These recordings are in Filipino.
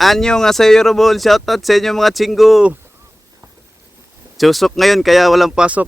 Anyo nga sa Euroball, shoutout sa inyo mga chinggo. Chusok ngayon kaya walang pasok.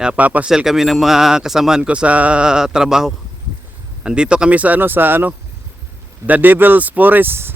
Kaya papasel kami ng mga kasamahan ko sa trabaho. Andito kami sa ano sa ano The Devil's Forest.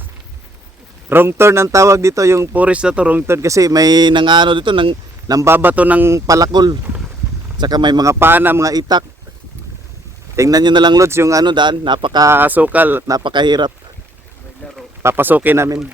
Wrong turn ang tawag dito yung forest na to, wrong turn kasi may nang ano dito nang nambabato ng palakol. Saka may mga pana, mga itak. Tingnan nyo na lang Lods yung ano daan, napakasukal at napakahirap. Papasukin namin.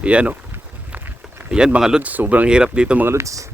Yan o. Ayan mga Lods, sobrang hirap dito mga Lods.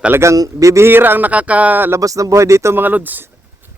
Talagang bibihira ang nakakalabas ng buhay dito mga Lods.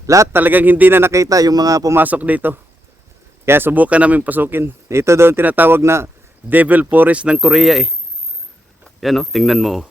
Lahat talagang hindi na nakita yung mga pumasok dito. Kaya subukan namin pasukin. Ito daw tinatawag na Devil Forest ng Korea eh. Yan o, tingnan mo.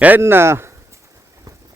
Yan na.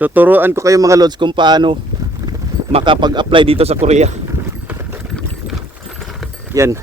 tuturuan ko kayo mga Lods kung paano makapag-apply dito sa Korea. Yan.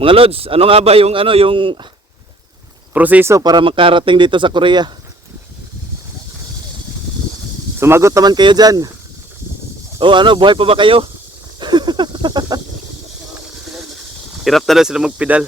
Mga Lods, ano nga ba yung ano yung proseso para makarating dito sa Korea? Sumagot naman kayo dyan. O ano, buhay pa ba kayo? Hirap talaga sila magpedal.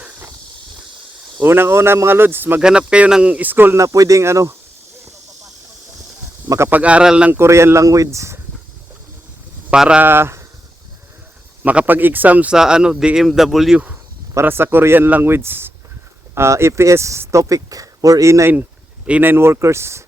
Unang-una mga Lods, maghanap kayo ng school na pwedeng ano, makapag-aral ng Korean language para makapag-exam sa ano DMW para sa Korean language uh, EPS topic for E9 E9 workers.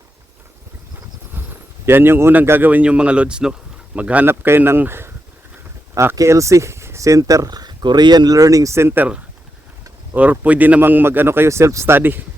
Yan yung unang gagawin yung mga lods no? Maghanap kayo ng uh, KLC Center Korean Learning Center. Or pwede namang mag ano kayo self study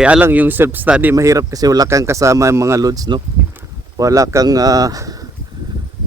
Kaya lang yung self-study mahirap kasi wala kang kasama yung mga loads no. Wala kang ah,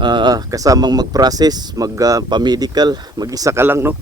ah, kasamang mag-process, mag-pa-medical, mag-isa ka lang no.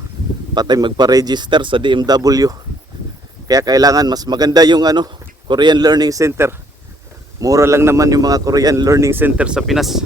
Patay magpa-register sa DMW. Kaya kailangan mas maganda yung ano, Korean Learning Center. Mura lang naman yung mga Korean Learning Center sa Pinas.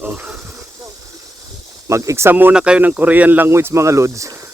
Oh. Mag-exam muna kayo ng Korean language mga loads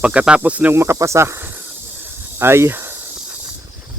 pagkatapos niyong makapasa ay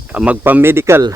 ah, magpa-medical.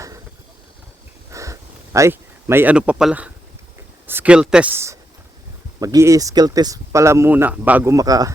Ay may ano pa pala? Skill test. Mag skill test pala muna bago maka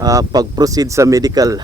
ah, pag-proceed sa medical.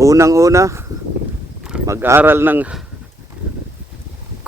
Unang una mag-aral ng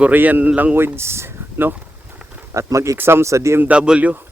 Korean language no? At mag-exam sa DMW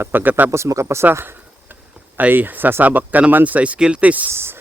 at pagkatapos makapasa ay sasabak ka naman sa skill test.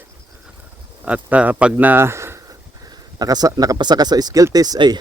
At ah, pag na nakasa, nakapasa ka sa skill test ay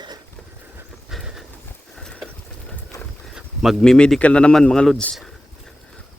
magmi-medical na naman mga lods.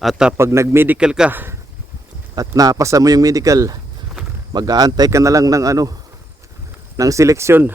At ah, pag nag-medical ka at napasa mo yung medical, mag-aantay ka na lang ng ano ng seleksyon.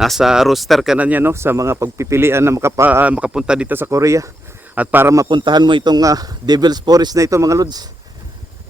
Nasa roster ka na niya no sa mga pagpipilian na makapa, ah, makapunta dito sa Korea. At para mapuntahan mo itong ah, Devil's Forest na ito mga lods.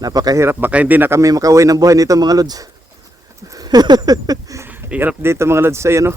Napakahirap. Baka hindi na kami makauwi ng buhay nito mga lods. Hirap dito mga lods. Ayan no.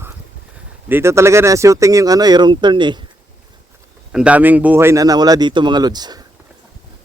Dito talaga na shooting yung ano, yung wrong turn eh. Ang daming buhay na nawala dito mga lods.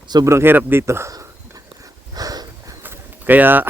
Sobrang hirap dito. Kaya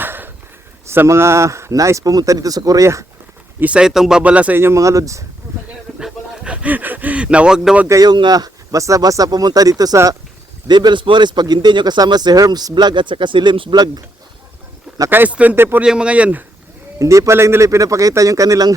sa mga nais pumunta dito sa Korea, isa itong babala sa inyong mga lods. na wag na wag kayong ah, basta-basta pumunta dito sa Devil's Forest pag hindi nyo kasama si Herms Vlog at saka si Lims Vlog. Naka S24 yung mga yan. Hindi pa lang nila pinapakita yung kanilang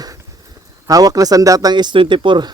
hawak na sandatang S24.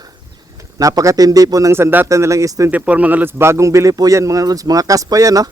Napakatindi po ng sandata nilang S24 mga lods. Bagong bili po yan mga lods. Mga kas pa yan no.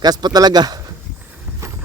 Kas pa talaga.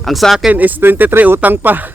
Ang sa akin S23 utang pa.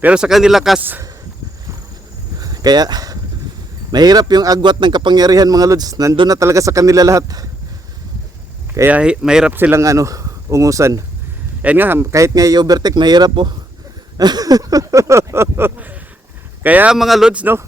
Pero sa kanila kas. Kaya Mahirap yung agwat ng kapangyarihan mga lods. Nandun na talaga sa kanila lahat. Kaya hi- mahirap silang ano, ungusan. Ayan nga, kahit nga i-overtake, mahirap po. Kaya mga lods, no?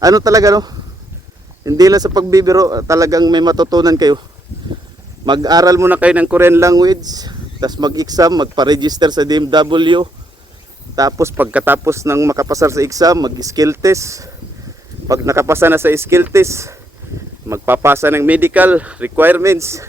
Ano talaga, no? Hindi lang sa pagbibiro, talagang may matutunan kayo. Mag-aral muna kayo ng Korean language, tapos mag-exam, magpa-register sa DMW. Tapos pagkatapos ng makapasar sa exam, mag-skill test. Pag nakapasa na sa skill test, magpapasa ng medical requirements.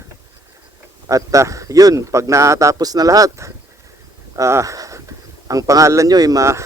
At ah, yun, pag natapos na lahat, ah, ang pangalan nyo ay ma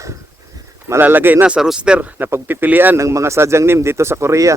malalagay na sa roster na pagpipilian ng mga sadyang name dito sa Korea.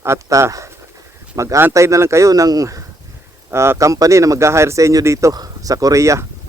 At ah, mag-aantay na lang kayo ng ah, company na mag-hire sa inyo dito sa Korea.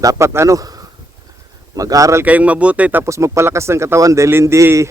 Dapat ano, mag-aral kayong mabuti tapos magpalakas ng katawan dahil hindi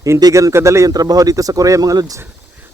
hindi ganun kadali yung trabaho dito sa Korea mga lods.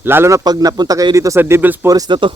Lalo na pag napunta kayo dito sa Devil's Forest na to.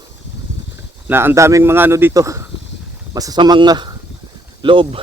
Na ang daming mga ano dito. Masasamang ah, loob.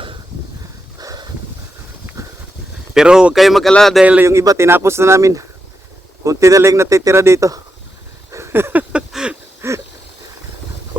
Pero huwag kayong mag-alala dahil yung iba tinapos na namin. Kunti na lang natitira dito.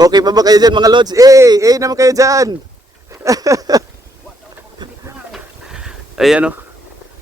okay pa ba kayo dyan mga lods? Eh, eh naman kayo dyan. Ay ano,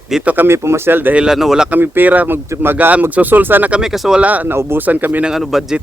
dito kami pumasyal dahil ano, wala kaming pera, mag, mag, ah, magsusol sana kami kasi wala, naubusan kami ng ano budget.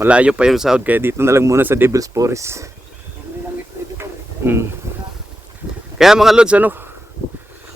Malayo pa yung sahod kaya dito na lang muna sa Devil's Forest. Mm. Kaya mga lods ano,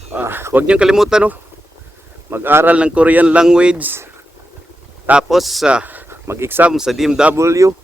ah, huwag niyong kalimutan no, mag-aral ng Korean language, tapos ah, mag-exam sa DMW,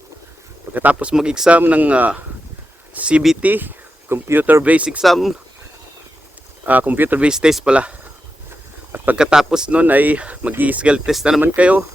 pagkatapos mag-exam ng ah, CBT, Computer Based Exam, ah, Computer Based Test pala. At pagkatapos nun ay mag-skill test na naman kayo.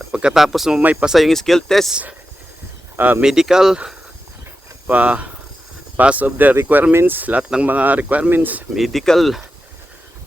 At pagkatapos mo may pasa yung skill test, ah, medical, pa pass of the requirements, lahat ng mga requirements, medical,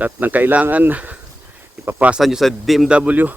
lahat ng kailangan, ipapasa nyo sa DMW.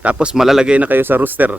Tapos malalagay na kayo sa roster.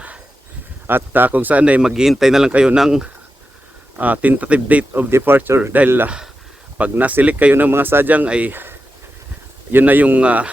At ah, kung saan ay maghihintay na lang kayo ng ah, tentative date of departure dahil ah, pag nasilik kayo ng mga sadyang ay yun na yung ah,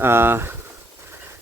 ah,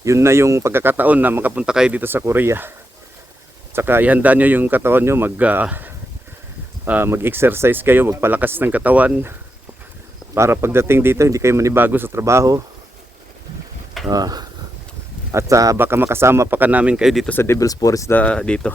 yun na yung pagkakataon na makapunta kayo dito sa Korea. Tsaka ihanda nyo yung katawan nyo mag ah, ah, mag-exercise kayo, magpalakas ng katawan para pagdating dito hindi kayo manibago sa trabaho. Ah, at ah, baka makasama pa ka namin kayo dito sa Devil's Forest na dito.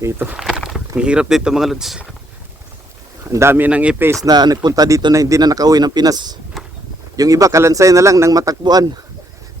Dito. Ang hirap dito mga lods. Ang dami ng EPS na nagpunta dito na hindi na nakauwi ng Pinas. Yung iba kalansay na lang ng matakbuan.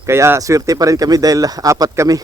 Kaya swerte pa rin kami dahil apat kami.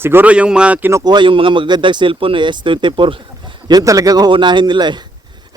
Siguro yung mga kinukuha, yung mga magagandang cellphone, eh, S24, yun talagang uunahin nila eh.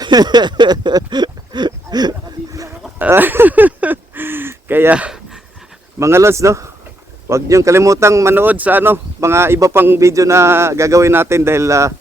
Kaya, mga lods, no? Huwag niyong kalimutang manood sa ano, mga iba pang video na gagawin natin dahil ah,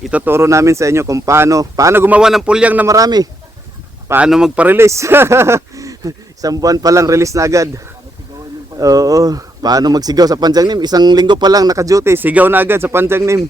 ituturo namin sa inyo kung paano, paano gumawa ng pulyang na marami. Paano magpa-release. Isang buwan pa lang release na agad. Oo, paano magsigaw sa panjang nim? Isang linggo pa lang naka-duty, sigaw na agad sa panjang nim.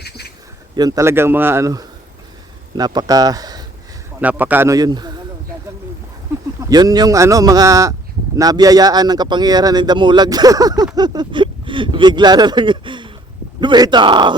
Yun talagang mga ano, napaka, napaka ano yun. Yun yung ano, mga nabiyayaan ng kapangyarihan ng damulag. Bigla na lang, Lumita!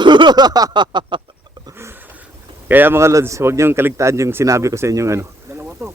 Kaya mga lods, huwag niyong kaligtaan yung sinabi ko sa inyong ano,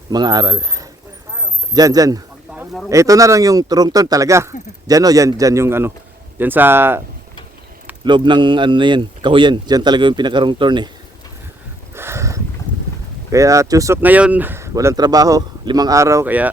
mga aral. Diyan, diyan. Ito na lang yung wrong turn talaga. Diyan o, diyan, diyan yung ano. Diyan sa loob ng ano na yan, kahuyan. Diyan talaga yung pinaka wrong turn eh. Kaya tusok ngayon, walang trabaho, limang araw, kaya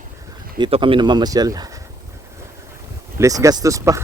dito kami namamasyal. Less gastos pa.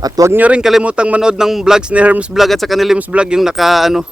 At huwag nyo rin kalimutang manood ng vlogs ni Herms Vlog at sa kanilim's Vlog yung naka ano,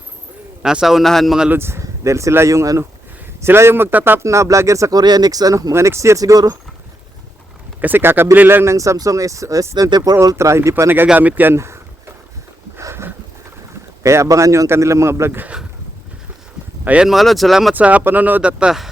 nasa unahan mga lods. Dahil sila yung ano, sila yung magtatap na vlogger sa Korea next ano, mga next year siguro. Kasi kakabili lang ng Samsung S- S24 Ultra, hindi pa nagagamit yan. Kaya abangan nyo ang kanilang mga vlog. Ayan mga lods, salamat sa panonood at ah,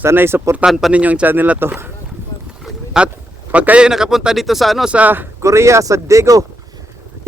sana isuportahan pa ninyo ang channel na to. At pag kayo ay nakapunta dito sa ano sa Korea, sa Daegu,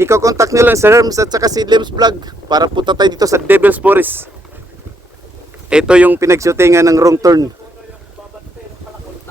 iko-contact nyo lang sa Herms at saka si Lims Vlog para punta tayo dito sa Devil's Forest. Ito yung pinagshootingan ng wrong turn.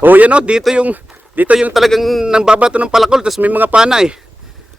Oh, yan oh, dito yung dito yung talagang nambabato ng palakol tapos may mga pana eh.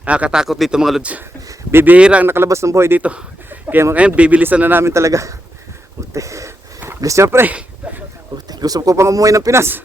Ah, dito mga lods. Bibihira ang nakalabas ng buhay dito. Kaya ngayon, bibilisan na namin talaga. Buti. Bilis niya pre. Gusto ko pang umuwi ng Pinas.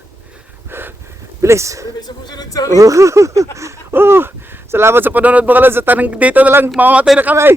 Bilis. Oh, oh, salamat sa panonood mga lods. Sa tanang dito na lang, mamamatay na kami.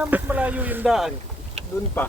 nga mas malayo yung daan. Doon pa.